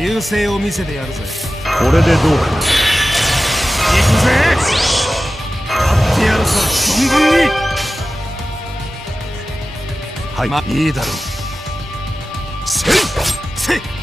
流星を見せてやるぜ。これでどうか。な行くぜ。やってやるさ存分に。はい、まいいだろう。せいせい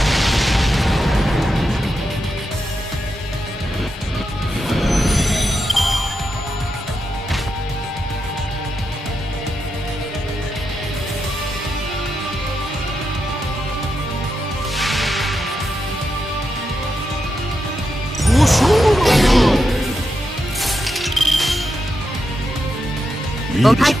5回て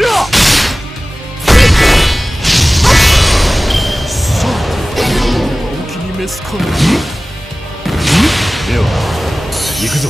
らさあ本気に召すかねでは行くぞ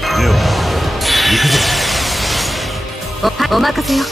では行くぞおお任せよ。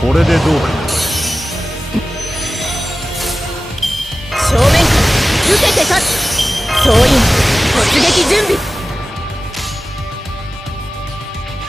これでどうか正面から受けて立つ。総員突撃準備。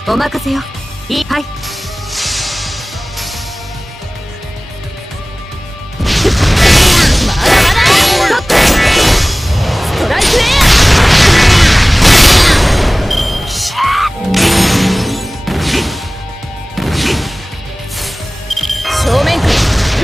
お任せよ。いいはい。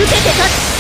受けて立つ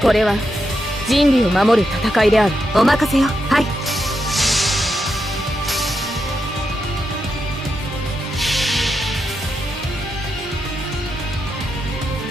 これは人類を守る戦いである。お任せよ。はい。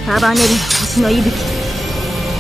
束ねる星の息吹。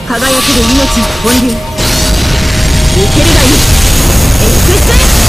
輝ける命の本流。受けるがいい。エクス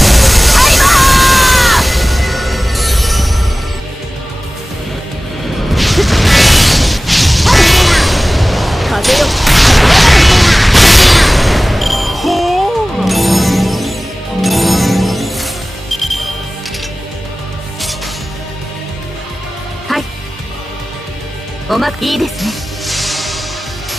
おまいいですね。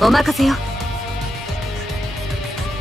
お任せよ。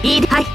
いいではい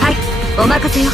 お任せよ。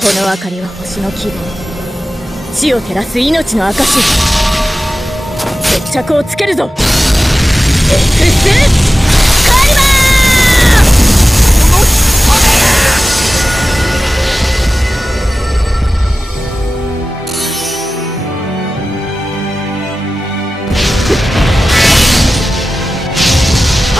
この明かりは星の希望。地を照らす命の証。決着をつけるぞ。エ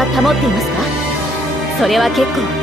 は保っていますか？それは結構。